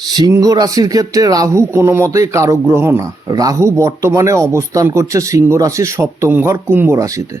সিংহ রাশির ক্ষেত্রে রাহু কোনো মতেই কারক গ্রহ না। রাহু বর্তমানে অবস্থান করছে সিংহ রাশির সপ্তম ঘর কুম্ভ রাশিতে।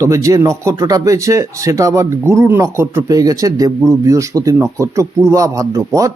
তবে যে নক্ষত্রটা পেয়েছে, সেটা আবার গুরুর নক্ষত্র পেয়ে গেছে, দেবগুরু বৃহস্পতির নক্ষত্র পূর্বা ভাদ্রপদ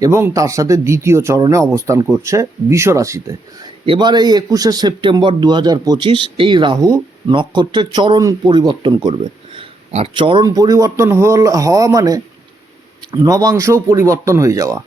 এবং তার সাথে দ্বিতীয় চরণে অবস্থান করছে বিষ রাশিতে। এবার এই একুশে সেপ্টেম্বর দু হাজার পঁচিশ এই রাহু নক্ষত্রের চরণ পরিবর্তন করবে। আর চরণ পরিবর্তন হওয়া মানে নবাংশও পরিবর্তন হয়ে যাওয়া।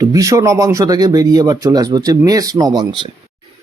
তো বিষ নবাংশ থেকে বেরিয়ে এবার চলে আসবে হচ্ছে মেষ নবাংশে।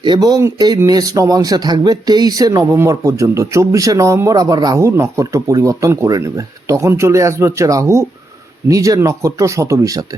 এবং এই মেষ নবাংশে থাকবে তেইশে নভেম্বর পর্যন্ত। চব্বিশে নভেম্বর আবার রাহু নক্ষত্র পরিবর্তন করে নেবে। তখন চলে আসবে হচ্ছে রাহু নিজের নক্ষত্র শতবিশাতে।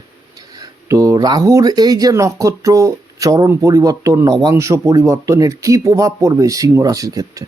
তো রাহুর এই যে নক্ষত্র চরণ পরিবর্তন, নবাংশ পরিবর্তনের কি প্রভাব পড়বে সিংহ রাশির ক্ষেত্রে?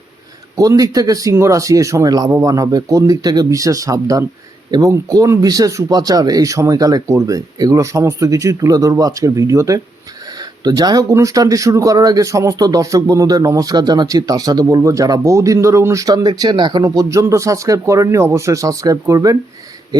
কোন দিক থেকে সিংহ রাশি এই সময় লাভবান হবে? কোন দিক থেকে বিশেষ সাবধান? এবং কোন বিশেষ উপাচার এই সময়কালে করবে? এগুলো সমস্ত কিছুই তুলে ধরবো আজকের ভিডিওতে। তো যাই হোক, অনুষ্ঠানটি শুরু করার আগে সমস্ত দর্শক বন্ধুদের নমস্কার জানাচ্ছি। তার সাথে বলব, যারা বহুদিন ধরে অনুষ্ঠান দেখছেন, এখনও পর্যন্ত সাবস্ক্রাইব করেননি, অবশ্যই সাবস্ক্রাইব করবেন।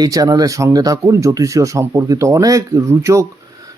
এই চ্যানেলের সঙ্গে থাকুন। জ্যোতিষীয় সম্পর্কিত অনেক রুচক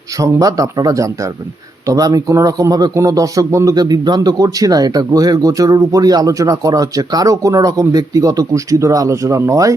সংবাদ আপনারা জানতে পারবেন। তবে আমি কোনো রকমভাবে কোনো দর্শক বন্ধুকে বিভ্রান্ত করছি না, এটা গ্রহের গোচরের উপরই আলোচনা করা হচ্ছে। কারও কোনো রকম ব্যক্তিগত কুষ্টি ধরে আলোচনা নয়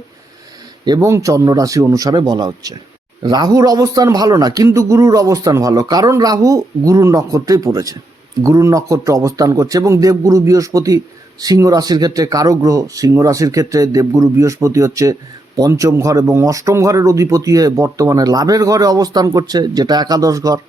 এবং চন্দ্ররাশি অনুসারে বলা হচ্ছে। রাহুর অবস্থান ভালো না, কিন্তু গুরুর অবস্থান ভালো। কারণ রাহু গুরুর নক্ষত্রেই পড়েছে। গুরুর নক্ষত্র অবস্থান করছে এবং দেবগুরু বৃহস্পতি সিংহ রাশির ক্ষেত্রে কারও গ্রহ। সিংহ রাশির ক্ষেত্রে দেবগুরু বৃহস্পতি হচ্ছে পঞ্চম ঘর এবং অষ্টম ঘরের অধিপতি হয়ে বর্তমানে লাভের ঘরে অবস্থান করছে, যেটা একাদশ ঘর।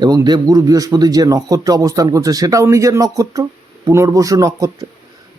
এবং দেবগুরু বৃহস্পতি যে নক্ষত্রে অবস্থান করছে, সেটাও নিজের নক্ষত্র, পুনর্বসু নক্ষত্র।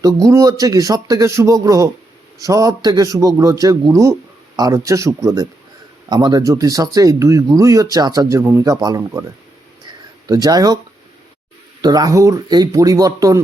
তো গুরু হচ্ছে কি? সব থেকে শুভ গ্রহ। সব থেকে শুভ গ্রহ হচ্ছে গুরু আর হচ্ছে শুক্রদেব। আমাদের জ্যোতিষশাস্ত্রে এই দুই গুরুই হচ্ছে আচার্যের ভূমিকা পালন করে। তো যাই হোক, তো রাহুর এই পরিবর্তন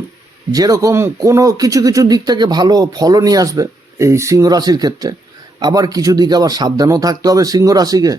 যেরকম কোনো কিছু কিছু দিক থেকে ভালো ফলও নিয়ে আসবে এই সিংহ রাশির ক্ষেত্রে। আবার কিছু দিকে আবার সাবধানও থাকতে হবে সিংহ রাশিকে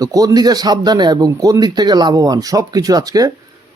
তো কোন দিকে সাবধানে এবং কোন দিক থেকে লাভবান সব কিছু আজকে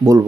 বলব।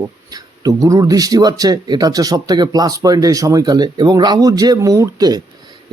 তো গুরুর দৃষ্টি পাচ্ছে এটা হচ্ছে সব থেকে প্লাস পয়েন্ট এই সময়কালে। এবং রাহু যে মুহূর্তে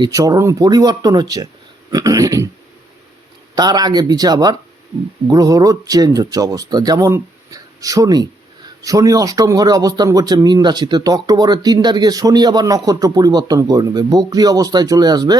এই চরণ পরিবর্তন হচ্ছে, তার আগে পিছে আবার গ্রহরও চেঞ্জ হচ্ছে অবস্থা। যেমন শনি শনি অষ্টম ঘরে অবস্থান করছে মীন রাশিতে। তো অক্টোবরের তিন তারিখে শনি আবার নক্ষত্র পরিবর্তন করে নেবে। বকরি অবস্থায় চলে আসবে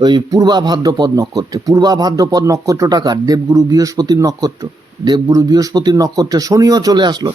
ওই পূর্বাভাদ্রপদ নক্ষত্রে। পূর্বাভাদ্রপদ নক্ষত্রটা কার? দেবগুরু বৃহস্পতির নক্ষত্র। দেবগুরু বৃহস্পতির নক্ষত্রে শনিও চলে আসলো।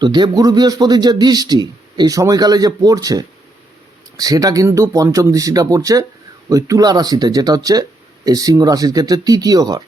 তো দেবগুরু বৃহস্পতির যে দৃষ্টি, এই সময়কালে যে পড়ছে, সেটা কিন্তু পঞ্চম দৃষ্টিটা পড়ছে ওই তুলা রাশিতে, যেটা হচ্ছে এই সিংহ রাশির ক্ষেত্রে তৃতীয় ঘর।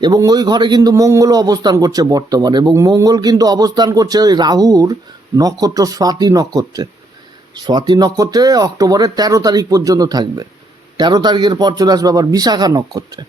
এবং ওই ঘরে কিন্তু মঙ্গলও অবস্থান করছে বর্তমানে, এবং মঙ্গল কিন্তু অবস্থান করছে ওই রাহুর নক্ষত্র স্বাতি নক্ষত্রে। স্বাতি নক্ষত্রে অক্টোবরের তেরো তারিখ পর্যন্ত থাকবে। তেরো তারিখের পর চলে আসবে আবার বিশাখা নক্ষত্রে।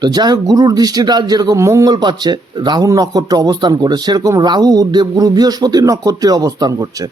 তো যাই হোক, গুরুর দৃষ্টিটা যেরকম মঙ্গল পাচ্ছে, রাহুর নক্ষত্রে অবস্থান করে, সেরকম রাহু দেবগুরু বৃহস্পতির নক্ষত্রে অবস্থান করছে।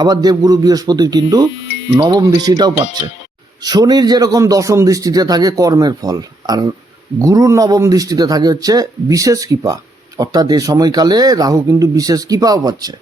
আবার দেবগুরু বৃহস্পতির কিন্তু নবম দৃষ্টিটাও পাচ্ছে। শনির যেরকম দশম দৃষ্টিতে থাকে কর্মের ফল, আর গুরুর নবম দৃষ্টিতে থাকে হচ্ছে বিশেষ কৃপা। অর্থাৎ এই সময়কালে রাহু কিন্তু বিশেষ কৃপাও পাচ্ছে।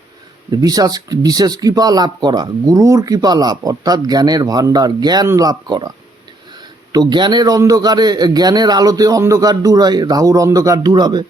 বিশেষ বিশেষ কৃপা লাভ করা, গুরুর কৃপা লাভ, অর্থাৎ জ্ঞানের ভাণ্ডার, জ্ঞান লাভ করা। তো জ্ঞানের অন্ধকারে, জ্ঞানের আলোতে অন্ধকার দূর হয় রাহুর অন্ধকার দূর হবে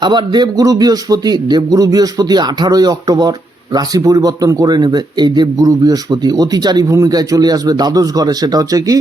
আবার দেবগুরু বৃহস্পতি দেবগুরু বৃহস্পতি আঠারোই অক্টোবর রাশি পরিবর্তন করে নেবে। এই দেবগুরু বৃহস্পতি অতিচারী ভূমিকায় চলে আসবে দ্বাদশ ঘরে, সেটা হচ্ছে কি?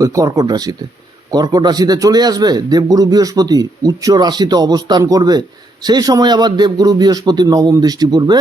ওই কর্কট রাশিতে। কর্কট রাশিতে চলে আসবে দেবগুরু বৃহস্পতি, উচ্চ রাশিতে অবস্থান করবে। সেই সময় আবার দেবগুরু বৃহস্পতির নবম দৃষ্টি পড়বে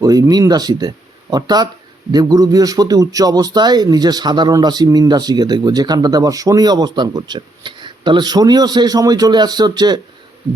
ওই মীন রাশিতে। অর্থাৎ দেবগুরু বৃহস্পতি উচ্চ অবস্থায় নিজের সাধারণ রাশি মীন রাশিকে দেখবে, যেখানটাতে আবার শনি অবস্থান করছে। তাহলে শনিও সেই সময় চলে আসছে হচ্ছে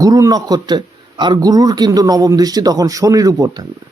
গুরুর নক্ষত্রে, আর গুরুর কিন্তু নবম দৃষ্টি তখন শনির উপর থাকবে।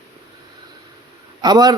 আবার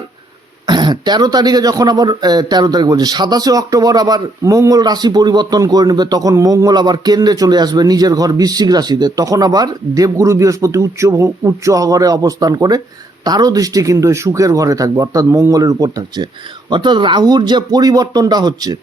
তেরো তারিখে যখন আবার তেরো তারিখ বলছি, সাতাশে অক্টোবর আবার মঙ্গল রাশি পরিবর্তন করে নেবে, তখন মঙ্গল আবার কেন্দ্রে চলে আসবে নিজের ঘর বৃশ্চিক রাশিতে, তখন আবার দেবগুরু বৃহস্পতি উচ্চ উচ্চ ঘরে অবস্থান করে তারও দৃষ্টি কিন্তু ওই সুখের ঘরে থাকবে, অর্থাৎ মঙ্গলের উপর থাকছে। অর্থাৎ রাহুর যে পরিবর্তনটা হচ্ছে,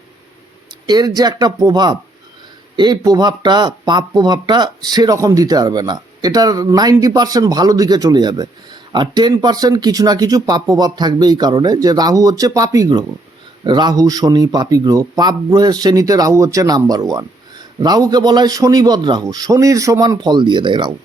এর যে একটা প্রভাব, এই প্রভাবটা, পাপ প্রভাবটা সেরকম দিতে পারবে না। এটার নাইনটি পার্সেন্ট ভালো দিকে চলে যাবে। আর টেন পার্সেন্ট কিছু না কিছু পাপ প্রভাব থাকবে এই কারণে যে রাহু হচ্ছে পাপী গ্রহ। রাহু, শনি, পাপি গ্রহ। পাপ গ্রহের শ্রেণীতে রাহু হচ্ছে নাম্বার ওয়ান। রাহুকে বলা হয় শনিবদ রাহু। শনির সমান ফল দিয়ে দেয় রাহু।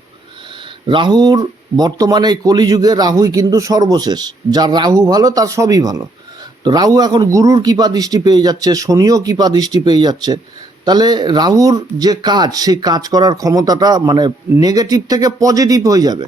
রাহুর বর্তমানে এই কলিযুগে রাহুই কিন্তু সর্বশেষ। যার রাহু ভালো, তার সবই ভালো। তো রাহু এখন গুরুর কৃপা দৃষ্টি পেয়ে যাচ্ছে, শনিও কৃপা দৃষ্টি পেয়ে যাচ্ছে। তাহলে রাহুর যে কাজ, সেই কাজ করার ক্ষমতাটা মানে নেগেটিভ থেকে পজিটিভ হয়ে যাবে।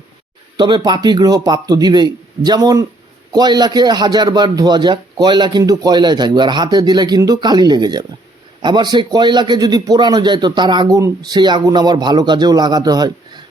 তবে পাপি গ্রহ পাপ তো দিবেই। যেমন কয়লাকে হাজারবার ধোয়া যাক, কয়লা কিন্তু কয়লায় থাকবে, আর হাতে দিলে কিন্তু কালি লেগে যাবে। আবার সেই কয়লাকে যদি পোড়ানো যায়, তো তার আগুন, সেই আগুন আবার ভালো কাজেও লাগাতে হয়।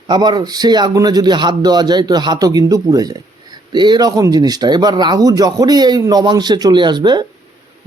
আবার সেই আগুনে যদি হাত দেওয়া যায়, তো হাতও কিন্তু পুড়ে যায়। তো এরকম জিনিসটা। এবার রাহু যখনই এই নবাংশে চলে আসবে,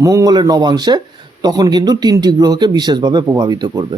মঙ্গলের নবাংশে, তখন কিন্তু তিনটি গ্রহকে বিশেষভাবে প্রভাবিত করবে।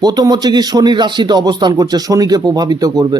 প্রথম হচ্ছে কি শনির রাশিতে অবস্থান করছে, শনিকে প্রভাবিত করবে।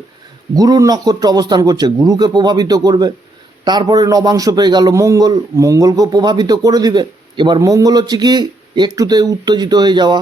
গুরুর নক্ষত্র অবস্থান করছে, গুরুকে প্রভাবিত করবে। তারপরে নবাংশ পেয়ে গেল মঙ্গল, মঙ্গলকেও প্রভাবিত করে দিবে। এবার মঙ্গল হচ্ছে কি একটুতে উত্তেজিত হয়ে যাওয়া,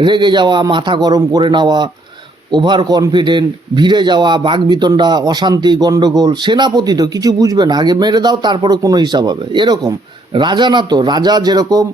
রেগে যাওয়া, মাথা গরম করে নেওয়া ওভার কনফিডেন্ট ভিড়ে যাওয়া, বাঘবিতণ্ডা, অশান্তি, গণ্ডগোল, সেনাপতি তো কিছু বুঝবে না, আগে মেরে দাও তারপরে কোনো হিসাব হবে। এরকম। রাজা না তো, রাজা যেরকম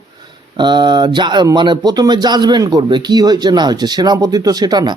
মানে প্রথমে জাজমেন্ট করবে, কি হয়েছে, না হয়েছে, সেনাপতি তো সেটা না।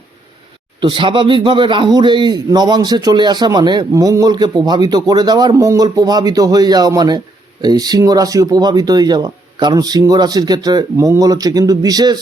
তো স্বাভাবিকভাবে রাহুর এই নবাংশে চলে আসা মানে মঙ্গলকে প্রভাবিত করে দেওয়ার মঙ্গল প্রভাবিত হয়ে যাওয়া মানে এই সিংহ রাশিও প্রভাবিত হয়ে যাওয়া। কারণ সিংহ রাশির ক্ষেত্রে মঙ্গল হচ্ছে কিন্তু বিশেষ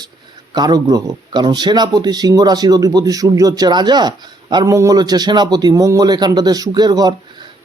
কারক গ্রহ কারণ সেনাপতি সিংহ রাশির অধিপতি সূর্য হচ্ছে রাজা আর মঙ্গল হচ্ছে সেনাপতি। মঙ্গল এখানটাতে সুখের ঘর,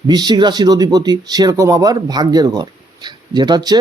বৃশ্চিক রাশির অধিপতি সেরকম আবার ভাগ্যের ঘর। যেটা হচ্ছে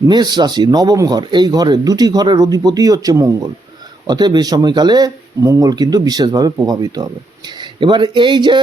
মেষ রাশি, নবম ঘর। এই ঘরে দুটি ঘরের অধিপতি হচ্ছে মঙ্গল। অতএব এই সময়কালে মঙ্গল কিন্তু বিশেষভাবে প্রভাবিত হবে। এবার এই যে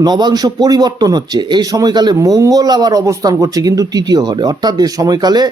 নবাংশ পরিবর্তন হচ্ছে, এই সময়কালে মঙ্গল আবার অবস্থান করছে কিন্তু তৃতীয় ঘরে। অর্থাৎ এই সময়কালে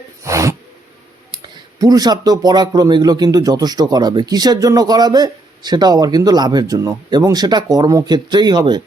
পুরুষার্থ, পরাক্রম এগুলো কিন্তু যথেষ্ট করাবে। কিসের জন্য করাবে? সেটা আবার কিন্তু লাভের জন্য। এবং সেটা কর্মক্ষেত্রেই হবে।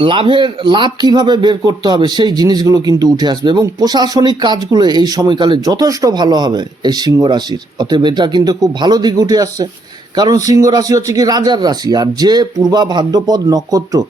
লাভের, লাভ কীভাবে বের করতে হবে সেই জিনিসগুলো কিন্তু উঠে আসবে। এবং প্রশাসনিক কাজগুলো এই সময়কালে যথেষ্ট ভালো হবে এই সিংহ রাশির। অতএব এটা কিন্তু খুব ভালো দিক উঠে আসছে। কারণ সিংহ রাশি হচ্ছে কি রাজার রাশি। আর যে পূর্বা ভাদ্রপদ নক্ষত্র,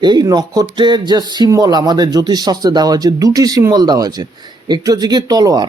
এই নক্ষত্রের যে সিম্বল আমাদের জ্যোতিষশাস্ত্রে দেওয়া হয়েছে, দুটি সিম্বল দেওয়া হয়েছে। একটি হচ্ছে কি তলোয়ার।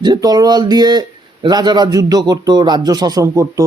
যে তলোয়ার দিয়ে রাজারা যুদ্ধ করত, রাজ্য শাসন করত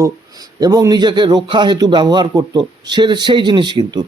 এবং নিজেকে রক্ষা হেতু ব্যবহার করত, সে সেই জিনিস কিন্তু।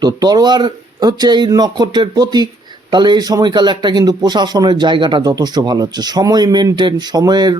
তো তরোয়ার হচ্ছে এই নক্ষত্রের প্রতীক, তাহলে এই সময়কালে একটা কিন্তু প্রশাসনের জায়গাটা যথেষ্ট ভালো হচ্ছে। সময় মেনটেন সময়ের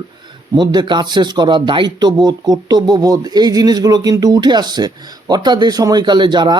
মধ্যে কাজ শেষ করা, দায়িত্ববোধ, কর্তব্যবোধ, এই জিনিসগুলো কিন্তু উঠে আসছে। অর্থাৎ এই সময়কালে যারা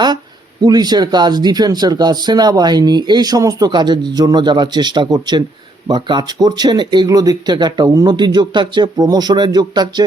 পুলিশের কাজ ডিফেন্সের কাজ, সেনাবাহিনী, এই সমস্ত কাজের জন্য যারা চেষ্টা করছেন বা কাজ করছেন এইগুলো দিক থেকে একটা উন্নতির যোগ থাকছে, প্রমোশনের যোগ থাকছে,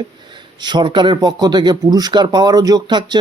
সরকারের পক্ষ থেকে পুরস্কার পাওয়ারও যোগ থাকছে।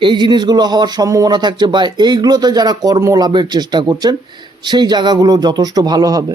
এই জিনিসগুলো হওয়ার সম্ভাবনা থাকছে বা এইগুলোতে যারা কর্ম লাভের চেষ্টা করছেন, সেই জায়গাগুলো যথেষ্ট ভালো হবে।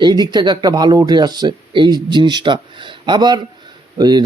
এই দিক থেকে একটা ভালো উঠে আসছে এই জিনিসটা। আবার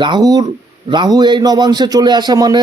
রাহুর, রাহু এই নবাংশে চলে আসা মানে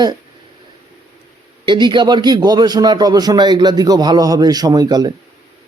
এদিকে আবার কি গবেষণা টবেষণা এগুলা দিকেও ভালো হবে এই সময়কালে।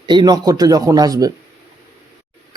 এই নক্ষত্রে যখন আসবে।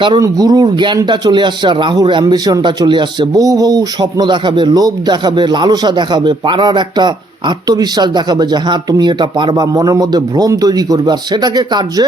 কারণ গুরুর জ্ঞানটা চলে আসছে আর রাহুর অ্যাম্বিশনটা চলে আসছে। বহু বহু স্বপ্ন দেখাবে, লোভ দেখাবে, লালসা দেখাবে পারার একটা আত্মবিশ্বাস দেখাবে যে হ্যাঁ তুমি এটা পারবা, মনের মধ্যে ভ্রম তৈরি করবে। আর সেটাকে কার্যে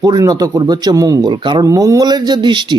পরিণত করবে হচ্ছে মঙ্গল। কারণ মঙ্গলের যে দৃষ্টি,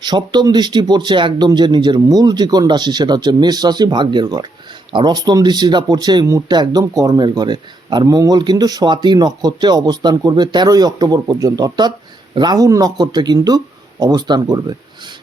সপ্তম দৃষ্টি পড়ছে একদম যে নিজের মূল ত্রিকোণ রাশি, সেটা হচ্ছে মেষ রাশি ভাগ্যের ঘর। আর অষ্টম দৃষ্টিটা পড়ছে এই মুহূর্তে একদম কর্মের ঘরে। আর মঙ্গল কিন্তু স্বাতি নক্ষত্রে অবস্থান করবে তেরোই অক্টোবর পর্যন্ত। অর্থাৎ রাহুর নক্ষত্রে কিন্তু অবস্থান করবে।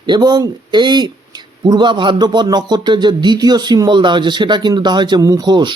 এবং এই পূর্বা ভাদ্রপদ নক্ষত্রের যে দ্বিতীয় সিম্বল দেওয়া হয়েছে, সেটা কিন্তু দেওয়া হয়েছে মুখোশ।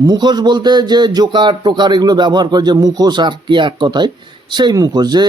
মুখোশ বলতে যে জোকার টোকার এগুলো ব্যবহার করে যে মুখোশ আর কি এক কথায়, সেই মুখোশ। যে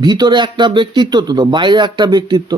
ভিতরে একটা ব্যক্তিত্ব তো, বাইরে একটা ব্যক্তিত্ব।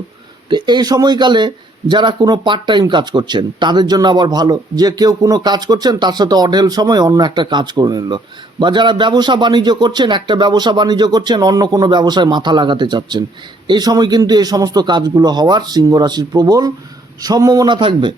তো এই সময়কালে যারা কোনো পার্ট টাইম কাজ করছেন, তাদের জন্য আবার ভালো। যে কেউ কোনো কাজ করছেন, তার সাথে অঢেল সময় অন্য একটা কাজ করে নিল। বা যারা ব্যবসা বাণিজ্য করছেন, একটা ব্যবসা বাণিজ্য করছেন, অন্য কোনো ব্যবসায় মাথা লাগাতে চাচ্ছেন। এই সময় কিন্তু এই সমস্ত কাজগুলো হওয়ার সিংহ রাশির প্রবল সম্ভাবনা থাকবে।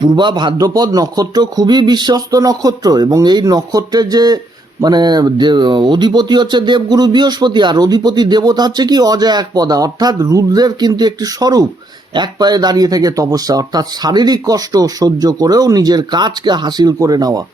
পূর্বা ভাদ্রপদ নক্ষত্র খুবই বিশ্বস্ত নক্ষত্র এবং এই নক্ষত্রের যে মানে অধিপতি হচ্ছে দেবগুরু বৃহস্পতি আর অধিপতি দেবতা হচ্ছে কি অজয় এক পদা অর্থাৎ রুদ্রের কিন্তু একটি স্বরূপ। এক পায়ে দাঁড়িয়ে থেকে তপস্যা অর্থাৎ শারীরিক কষ্ট সহ্য করেও নিজের কাজকে হাসিল করে নেওয়া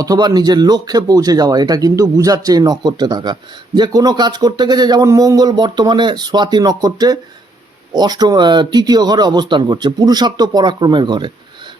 অথবা নিজের লক্ষ্যে পৌঁছে যাওয়া এটা কিন্তু বুঝাচ্ছে এই নক্ষত্রে থাকা। যে কোনো কাজ করতে গেছে যেমন মঙ্গল বর্তমানে স্বাতি নক্ষত্রে অষ্টম আহ, তৃতীয় ঘরে অবস্থান করছে পুরুষার্থ পরাক্রমের ঘরে।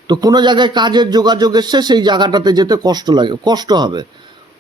তো কোনো জায়গায় কাজের যোগাযোগ এসছে সেই জায়গাটাতে যেতে কষ্ট লাগে কষ্ট হবে।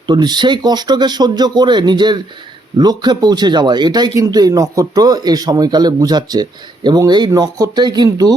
তো সেই কষ্টকে সহ্য করে নিজের লক্ষ্যে পৌঁছে যাওয়া, এটাই কিন্তু এই নক্ষত্র এই সময়কালে বুঝাচ্ছে। এবং এই নক্ষত্রেই কিন্তু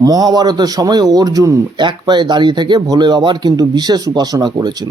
মহাভারতের সময় অর্জুন এক পায়ে দাঁড়িয়ে থেকে ভোলে বাবার কিন্তু বিশেষ উপাসনা করেছিল।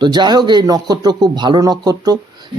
তো যাই হোক, এই নক্ষত্র খুব ভালো নক্ষত্র।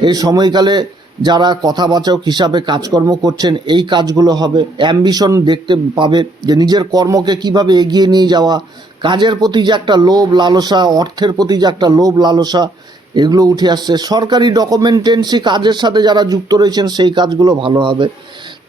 এই সময়কালে যারা কথাবাচক হিসাবে কাজকর্ম করছেন, এই কাজগুলো হবে। অ্যাম্বিশন দেখতে পাবে যে নিজের কর্মকে কীভাবে এগিয়ে নিয়ে যাওয়া, কাজের প্রতি যে একটা লোভ লালসা, অর্থের প্রতি যে একটা লোভ লালসা, এগুলো উঠে আসছে। সরকারি ডকুমেন্টেন্সি কাজের সাথে যারা যুক্ত রয়েছেন, সেই কাজগুলো ভালো হবে।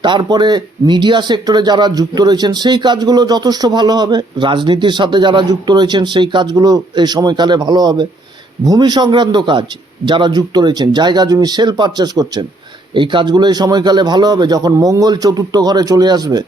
তারপরে মিডিয়া সেক্টরে যারা যুক্ত রয়েছেন, সেই কাজগুলো যথেষ্ট ভালো হবে। রাজনীতির সাথে যারা যুক্ত রয়েছেন, সেই কাজগুলো এই সময়কালে ভালো হবে। ভূমি সংক্রান্ত কাজ যারা যুক্ত রয়েছেন, জায়গা জমি সেল পারচেস করছেন, এই কাজগুলো এই সময়কালে ভালো হবে। যখন মঙ্গল চতুর্থ ঘরে চলে আসবে,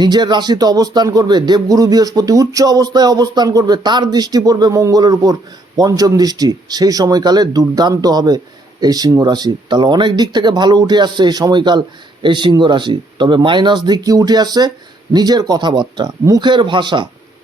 নিজের রাশিতে অবস্থান করবে, দেবগুরু বৃহস্পতি উচ্চ অবস্থায় অবস্থান করবে, তার দৃষ্টি পড়বে মঙ্গলের উপর, পঞ্চম দৃষ্টি। সেই সময়কালে দুর্দান্ত হবে এই সিংহ রাশি। তাহলে অনেক দিক থেকে ভালো উঠে আসছে এই সময়কাল এই সিংহ রাশি। তবে মাইনাস দিক কি উঠে আসছে? নিজের কথাবার্তা, মুখের ভাষা।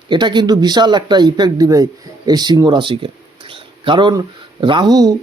এটা কিন্তু বিশাল একটা ইফেক্ট দিবে এই সিংহ রাশিকে। কারণ রাহু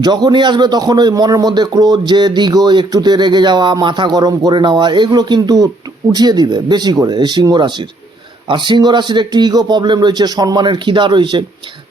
যখনই আসবে তখন ওই মনের মধ্যে ক্রোধ যে দিগ একটুতে রেগে যাওয়া, মাথা গরম করে নেওয়া, এগুলো কিন্তু উঠিয়ে দিবে বেশি করে এই সিংহ রাশির। আর সিংহ রাশির একটু ইগো প্রবলেম রয়েছে, সম্মানের খিদা রয়েছে।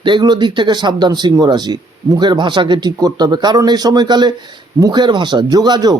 তো এগুলো দিক থেকে সাবধান সিংহ রাশি। মুখের ভাষাকে ঠিক করতে হবে। কারণ এই সময়কালে মুখের ভাষা, যোগাযোগ,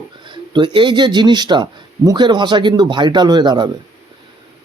তো এই যে জিনিসটা, মুখের ভাষা কিন্তু ভাইটাল হয়ে দাঁড়াবে।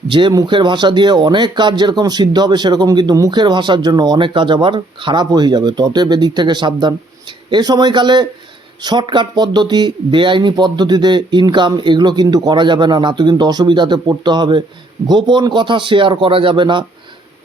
যে মুখের ভাষা দিয়ে অনেক কাজ যেরকম সিদ্ধ হবে, সেরকম কিন্তু মুখের ভাষার জন্য অনেক কাজ আবার খারাপ হয়ে যাবে। তো অতএব এদিক থেকে সাবধান। এই সময়কালে শর্টকাট পদ্ধতি, বেআইনি পদ্ধতিতে ইনকাম এগুলো কিন্তু করা যাবে না। না তো কিন্তু অসুবিধাতে পড়তে হবে। গোপন কথা শেয়ার করা যাবে না।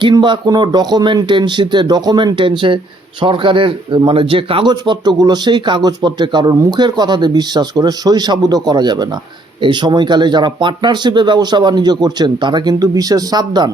কিংবা কোনো ডকুমেন্টেন্সিতে ডকুমেন্টেন্সে সরকারের মানে যে কাগজপত্রগুলো, সেই কাগজপত্রে কারোর মুখের কথাতে বিশ্বাস করে সই সাবুদও করা যাবে না। এই সময়কালে যারা পার্টনারশিপে ব্যবসা বাণিজ্য করছেন, তারা কিন্তু বিশেষ সাবধান।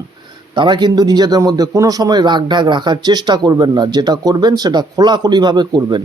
তারা কিন্তু নিজেদের মধ্যে কোনো সময় রাগঢাক রাখার চেষ্টা করবেন না। যেটা করবেন, সেটা খোলাখুলিভাবে করবেন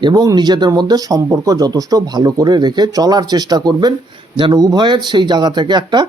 এবং নিজেদের মধ্যে সম্পর্ক যথেষ্ট ভালো করে রেখে চলার চেষ্টা করবেন যেন উভয়ের সেই জায়গা থেকে একটা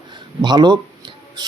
ভালো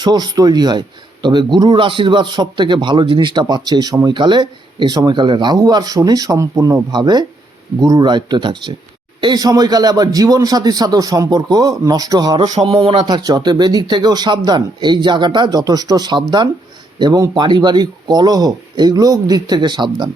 সোর্স তৈরি হয়। তবে গুরুর আশীর্বাদ সব থেকে ভালো জিনিসটা পাচ্ছে এই সময়কালে। এই সময়কালে রাহু আর শনি সম্পূর্ণভাবে গুরুর আয়ত্তে থাকছে। এই সময়কালে আবার জীবনসাথীর সাথেও সম্পর্ক নষ্ট হওয়ারও সম্ভাবনা থাকছে। অতএব এদিক থেকেও সাবধান। এই জায়গাটা যথেষ্ট সাবধান এবং পারিবারিক কলহ এইগুলো দিক থেকে সাবধান।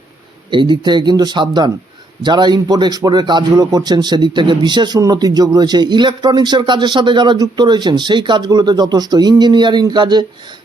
এই দিক থেকে কিন্তু সাবধান। যারা ইম্পোর্ট এক্সপোর্টের কাজগুলো করছেন, সেদিক থেকে বিশেষ উন্নতির যোগ রয়েছে। ইলেকট্রনিক্সের কাজের সাথে যারা যুক্ত রয়েছেন, সেই কাজগুলোতে যথেষ্ট ইঞ্জিনিয়ারিং কাজে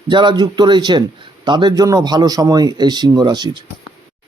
যারা যুক্ত রয়েছেন, তাদের জন্য ভালো সময় এই সিংহ রাশির।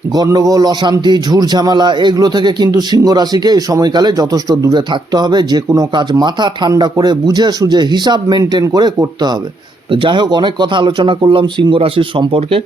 গণ্ডগোল, অশান্তি ঝুর ঝামেলা এগুলো থেকে কিন্তু সিংহ রাশিকে এই সময়কালে যথেষ্ট দূরে থাকতে হবে। যে কোনো কাজ মাথা ঠান্ডা করে বুঝে সুঝে হিসাব মেনটেন করে করতে হবে। তো যাই হোক, অনেক কথা আলোচনা করলাম সিংহ রাশির সম্পর্কে।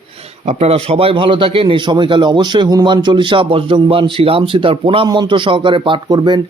আপনারা সবাই ভালো থাকেন। এই সময়কালে অবশ্যই হনুমান চল্লিশা বজ্রংবান শ্রীরাম সীতার প্রণাম মন্ত্র সহকারে পাঠ করবেন।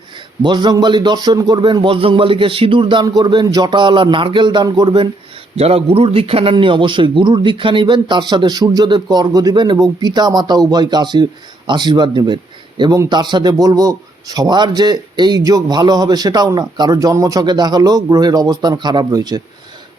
বজরংবালী দর্শন করবেন, বজরংবালীকে সিঁদুর দান করবেন জটাওয়ালা নারকেল দান করবেন। যারা গুরুর দীক্ষা নেননি, অবশ্যই গুরুর দীক্ষা নেবেন। তার সাথে সূর্যদেবকে অর্ঘ্য দিবেন এবং পিতা মাতা উভয়কে আশীর আশীর্বাদ নেবেন। এবং তার সাথে বলব, সবার যে এই যোগ ভালো হবে সেটাও না। কারও জন্মছকে দেখাল, গ্রহের অবস্থান খারাপ রয়েছে।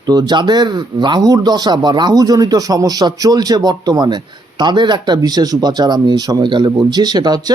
তো যাদের রাহুর দশা বা রাহুজনিত সমস্যা চলছে বর্তমানে, তাদের একটা বিশেষ উপাচার আমি এই সময়কালে বলছি, সেটা হচ্ছে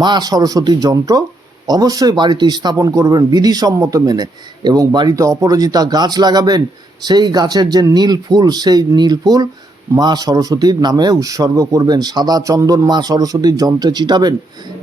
মা সরস্বতীর যন্ত্র অবশ্যই বাড়িতে স্থাপন করবেন বিধিসম্মত মেনে এবং বাড়িতে অপরাজিতা গাছ লাগাবেন। সেই গাছের যে নীল ফুল, সেই নীল ফুল মা সরস্বতীর নামে উৎসর্গ করবেন। সাদা চন্দন মা সরস্বতীর যন্ত্রে চিটাবেন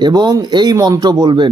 এবং এই মন্ত্র বলবেন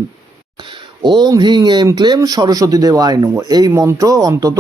ওং হিং এম ক্লেম, সরস্বতী দেবায় নম। এই মন্ত্র অন্তত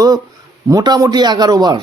মোটামুটি এগারো বার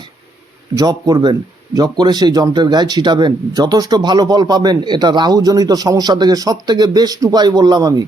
জপ করবেন। জপ করে সেই যন্ত্রের গায়ে ছিটাবেন। যথেষ্ট ভালো ফল পাবেন। এটা রাহুজনিত সমস্যা থেকে সব থেকে বেস্ট উপায় বললাম আমি।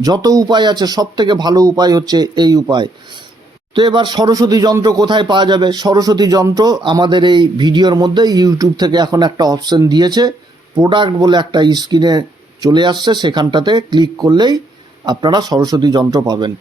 যত উপায় আছে সব থেকে ভালো উপায় হচ্ছে এই উপায়। তো এবার সরস্বতী যন্ত্র কোথায় পাওয়া যাবে? সরস্বতী যন্ত্র আমাদের এই ভিডিওর মধ্যে ইউটিউব থেকে এখন একটা অপশন দিয়েছে। প্রোডাক্ট বলে একটা স্ক্রিনে চলে আসছে। সেখানটাতে ক্লিক করলেই আপনারা সরস্বতী যন্ত্র পাবেন।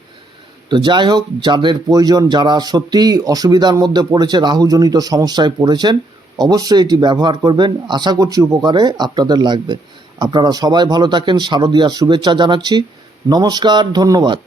তো যাই হোক, যাদের প্রয়োজন, যারা সত্যিই অসুবিধার মধ্যে পড়েছে, রাহুজনিত সমস্যায় পড়েছেন, অবশ্যই এটি ব্যবহার করবেন। আশা করছি উপকারে আপনাদের লাগবে। আপনারা সবাই ভালো থাকেন, শারদীয়ার শুভেচ্ছা জানাচ্ছি। নমস্কার, ধন্যবাদ।